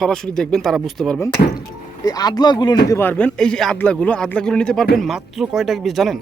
সরাসরি দেখবেন, তারা বুঝতে পারবেন। এই আদলাগুলো নিতে পারবেন, এই যে আদলাগুলো আদলাগুলো নিতে পারবেন মাত্র কয় টাকা পিস জানেন?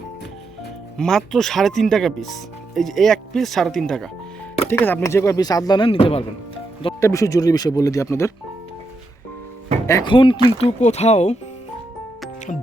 মাত্র সাড়ে তিন টাকা পিস এই যে এক পিস সাড়ে তিন টাকা। ঠিক আছে, আপনি যে কয় পিস আদলা নেন, নিতে পারবেন। দশটা বিষয় জরুরি বিষয় বলে দিই আপনাদের। এখন কিন্তু কোথাও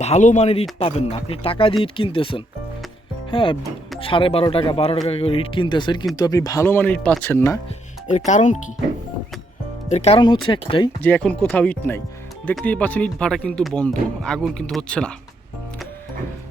ভালো মানের ইট পাবেন না। আপনি টাকা দিয়ে ইট কিনতেছেন। হ্যাঁ সাড়ে বারো টাকা বারো টাকা করে ইট কিনতেছেন, কিন্তু আপনি ভালো মানের ইট পাচ্ছেন না। এর কারণ কি? এর কারণ হচ্ছে একটাই, যে এখন কোথাও ইট নাই। দেখতেই পাচ্ছেন ইট ভাটা কিন্তু বন্ধ, আগুন কিন্তু হচ্ছে না।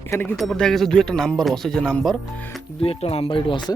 এখানে কিন্তু আবার দেখা গেছে দুই একটা নাম্বারও আছে, যে নাম্বার, দুই একটা নাম্বার ইটও আছে।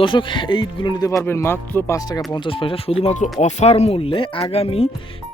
দর্শক, এই ইটগুলো নিতে পারবেন মাত্র পাঁচ টাকা পঞ্চাশ পয়সা। শুধুমাত্র অফার মূল্যে আগামী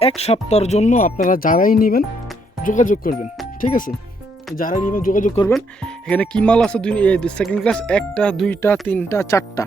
এক সপ্তাহের জন্য আপনারা যারাই নেবেন, যোগাযোগ করবেন, ঠিক আছে? যারা নেবেন, যোগাযোগ করবেন। এখানে কি মাল আছে দুই সেকেন্ড ক্লাস একটা, দুইটা, তিনটা, চারটা।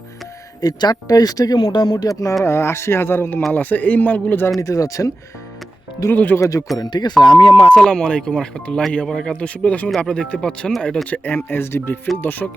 এই চারটা স্টেকে মোটামুটি আপনার আশি হাজার মতো মাল আছে। এই মালগুলো যারা নিতে যাচ্ছেন দ্রুত যোগাযোগ করেন, ঠিক আছে? আমি আমার আসসালামু আলাইকুম রহমতুল্লাহি আবরাকাত সুপ্রিয় দর্শক আপনারা দেখতে পাচ্ছেন, এটা হচ্ছে এম এস ডি ব্রিকফিল্ড দর্শক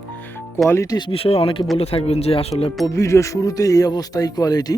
কোয়ালিটির বিষয়ে অনেকে বলে থাকবেন যে আসলে ভিডিও শুরুতে এই অবস্থায় কোয়ালিটি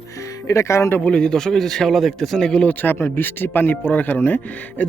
এটা কারণটা বলে দিই। দর্শক, এই যে শ্যাওলা দেখতেছেন, এগুলো হচ্ছে আপনার বৃষ্টি পানি পড়ার কারণে।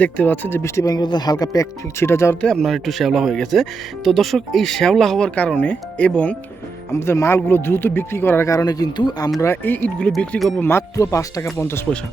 দেখতে পাচ্ছেন যে বৃষ্টি পানি হালকা প্যাক ছিটা যাওয়াতে আপনার একটু শ্যাওলা হয়ে গেছে। তো দর্শক, এই শ্যাওলা হওয়ার কারণে এবং আমাদের মালগুলো দ্রুত বিক্রি করার কারণে কিন্তু আমরা এই ইটগুলো বিক্রি করব মাত্র পাঁচ টাকা পঞ্চাশ পয়সা।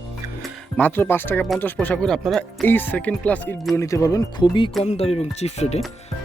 মাত্র পাঁচ টাকা পঞ্চাশ পয়সা করে আপনারা এই সেকেন্ড ক্লাস ইটগুলো নিতে পারবেন। খুবই কম দাম এবং চিপ রেটে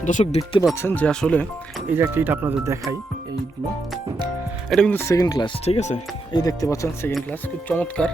দর্শক, দেখতে পাচ্ছেন যে আসলে এই যে একটা ইট আপনাদের দেখাই, এই ইটগুলো এটা কিন্তু সেকেন্ড ক্লাস ঠিক আছে? এই দেখতে পাচ্ছেন সেকেন্ড ক্লাস খুব চমৎকার।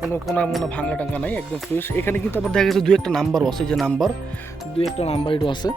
কোনো কোনা মোনা ভাঙা টাঙ্গা নাই, একদম ফ্রেশ এখানে কিন্তু আবার দেখা গেছে দুই একটা নাম্বারও আছে, যে নাম্বার দুই একটা নাম্বার ইটও আছে।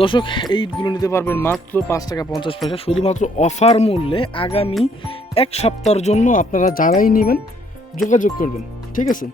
দর্শক, এই ইটগুলো নিতে পারবেন মাত্র পাঁচ টাকা পঞ্চাশ পয়সা। শুধুমাত্র অফার মূল্যে আগামী এক সপ্তাহের জন্য আপনারা যারাই নেবেন, যোগাযোগ করবেন। ঠিক আছে?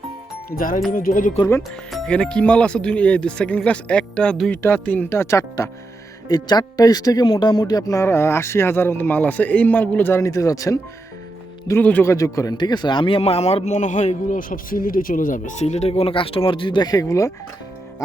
যারা নেবেন যোগাযোগ করবেন, এখানে কি মাল আছে দুই সেকেন্ড ক্লাস একটা, দুইটা, তিনটা, চারটা। এই চারটা স্টেকে মোটামুটি আপনার আশি হাজার মতো মাল আছে। এই মালগুলো যারা নিতে যাচ্ছেন, দ্রুত যোগাযোগ করেন, ঠিক আছে? আমি আমার মনে হয় এগুলো সব সিলেটে চলে যাবে। সিলেটে কোনো কাস্টমার যদি দেখে এগুলো,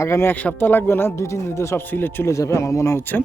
আগামী এক সপ্তাহ লাগবে না, দুই, তিন দিনে সব সিলেট চলে যাবে আমার মনে হচ্ছে।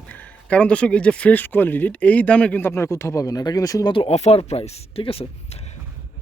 কারণ দর্শক, এই যে ফ্রেশ কোয়ালিটির এই দামে কিন্তু আপনারা কোথাও পাবেন না। এটা কিন্তু শুধুমাত্র অফার প্রাইস ঠিক আছে?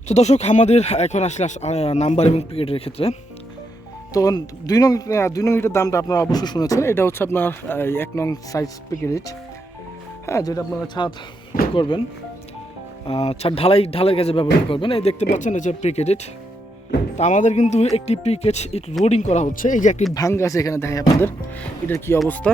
তো দর্শক, আমাদের এখন আসলে নাম্বার এবং প্যাকেটের ক্ষেত্রে। তো দুই নং দুই নং ইটের দামটা আপনারা অবশ্যই শুনেছেন। এটা হচ্ছে আপনার এক নং সাইজ প্যাকেট হ্যাঁ যেটা আপনারা ছাদ করবেন। ছাদ ঢালাই ঢালাই কাজে ব্যবহার করবেন। এই দেখতে পাচ্ছেন এই যে প্রিকেটেড তো আমাদের কিন্তু একটি প্রিকেট ইট রোডিং করা হচ্ছে। এই যে একটি ভাঙ্গা আছে এখানে দেখায় আপনাদের। এটার কী অবস্থা?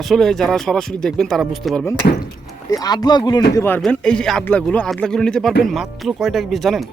আসলে যারা সরাসরি দেখবেন, তারা বুঝতে পারবেন। এই আদলাগুলো নিতে পারবেন, এই যে আদলাগুলো আদলাগুলো নিতে পারবেন মাত্র কয় টাকা পিস জানেন?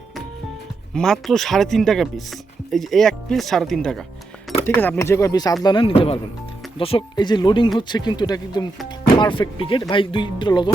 মাত্র সাড়ে তিন টাকা পিস এই যে এক পিস সাড়ে তিন টাকা। ঠিক আছে, আপনি যে কয় পিস আদলা নেন, নিতে পারবেন। দর্শক, এই যে লোডিং হচ্ছে কিন্তু এটা একদম পারফেক্ট পিকেট ভাই, দুই দুটো লো তো।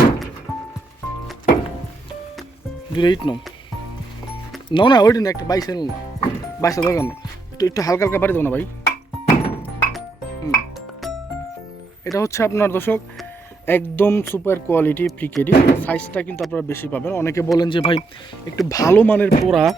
দুটো ইট নাও। না, ওইটা না একটা বাইশ না। বাইশটা দরকার নেই একটু একটু হালকা হালকা বাড়ি দেবো না ভাই। এটা হচ্ছে আপনার দর্শক একদম সুপার কোয়ালিটি প্রিকেডি সাইজটা কিন্তু আপনারা বেশি পাবেন। অনেকে বলেন যে, ভাই, একটু ভালো মানের পোড়া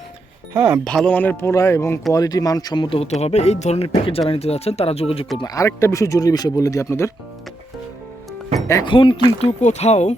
হ্যাঁ ভালো মানের পোড়া এবং কোয়ালিটি মানসম্মত হতে হবে। এই ধরনের প্রিকেট যারা নিতে যাচ্ছেন, তারা যোগাযোগ করবেন। আরেকটা বিষয়, জরুরি বিষয় বলে দিই আপনাদের। এখন কিন্তু কোথাও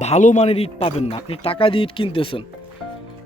ভালো মানের ইট পাবেন না। আপনি টাকা দিয়ে ইট কিনতেছেন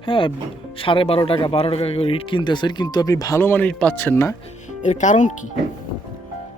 হ্যাঁ সাড়ে বারো টাকা বারো টাকা করে ইট কিনতেছেন, কিন্তু আপনি ভালো মানের ইট পাচ্ছেন না। এর কারণ কি?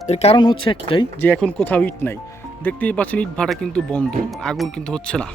এর কারণ হচ্ছে একটাই, যে এখন কোথাও ইট নাই। দেখতেই পাচ্ছেন, ইট ভাটা কিন্তু বন্ধ, আগুন কিন্তু হচ্ছে না।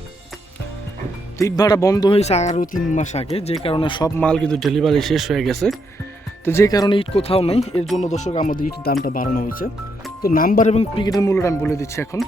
তো ইট ভাটা বন্ধ হয়েছে আরও তিন মাস আগে, যে কারণে সব মাল কিন্তু ডেলিভারি শেষ হয়ে গেছে। তো যে কারণে ইট কোথাও নেই, এর জন্য দর্শক, আমাদের ইট দামটা বাড়ানো হয়েছে। তো নাম্বার এবং পিকেটের মূল্যটা আমি বলে দিচ্ছি এখন।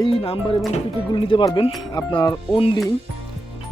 এই নাম্বার এবং পিকেটগুলো নিতে পারবেন আপনার অনলি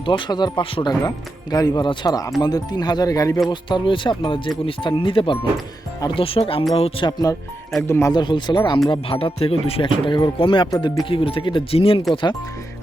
দশ হাজার পাঁচশো টাকা গাড়ি ভাড়া ছাড়া। আমাদের তিন হাজারের গাড়ি ব্যবস্থা রয়েছে, আপনারা যে কোনো স্থান নিতে পারবেন। আর দর্শক, আমরা হচ্ছে আপনার একদম মাদার হোলসেলার, আমরা ভাড়ার থেকে দুশো একশো টাকা করে কমে আপনাদের বিক্রি করে থাকি। এটা জিনিয়ান কথা।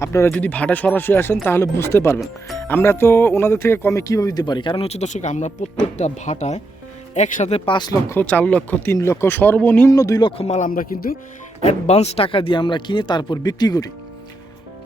আপনারা যদি ভাড়া সরাসরি আসেন, তাহলে বুঝতে পারবেন। আমরা তো ওনাদের থেকে কমে কীভাবে দিতে পারি? কারণ হচ্ছে দর্শক, আমরা প্রত্যেকটা ভাটায় একসাথে পাঁচ লক্ষ, চার লক্ষ, তিন লক্ষ, সর্বনিম্ন দুই লক্ষ মাল আমরা কিন্তু অ্যাডভান্স টাকা দিয়ে আমরা কিনে তারপর বিক্রি করি।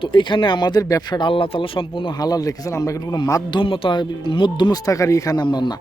তো এখানে আমাদের ব্যবসাটা আল্লাহ তালা সম্পূর্ণ হালাল রেখেছেন। আমরা কিন্তু কোনো মাধ্যমতা, মধ্যমস্থাকারী এখানে আমরা না।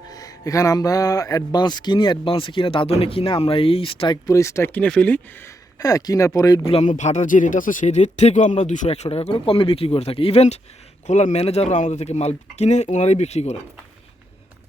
এখানে আমরা অ্যাডভান্স কিনি অ্যাডভান্স কিনে দাদনে কিনে আমরা এই স্ট্রাইক পরে স্ট্রাইক কিনে ফেলি। হ্যাঁ কেনার পরে এগুলো আমরা ভাড়ার যে রেট আছে, সেই রেট থেকেও আমরা দুশো একশো টাকা করে কমে বিক্রি করে থাকি। ইভেন্ট খোলার ম্যানেজারও আমাদের থেকে মাল কিনে ওনারাই বিক্রি করে।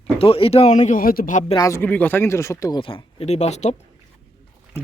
তো এটা অনেকে হয়তো ভাববেন আজগুবি কথা কিন্তু এটা সত্য কথা। এটাই বাস্তব।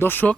দর্শক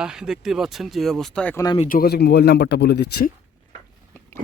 আহ, দেখতেই পাচ্ছেন যে অবস্থা। এখন আমি যোগাযোগ মোবাইল নাম্বারটা বলে দিচ্ছি।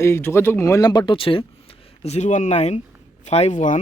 এই যোগাযোগ মোবাইল নাম্বারটা হচ্ছে zero one nine five one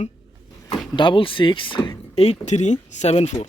double six eight three seven four.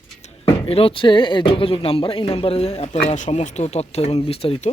এটা হচ্ছে এই যোগাযোগ নাম্বার। এই নাম্বারে আপনারা সমস্ত তথ্য এবং বিস্তারিত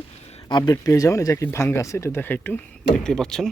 আপডেট পেয়ে যাবেন। এই জ্যাকেট ভাঙ্গা আছে এটা দেখা একটু দেখতে পাচ্ছেন।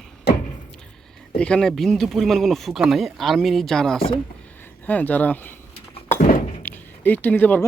এখানে বিন্দু পরিমাণ কোনো ফুকা নাই। আর্মি যারা আছে হ্যাঁ যারা এইটটা নিতে পারবেন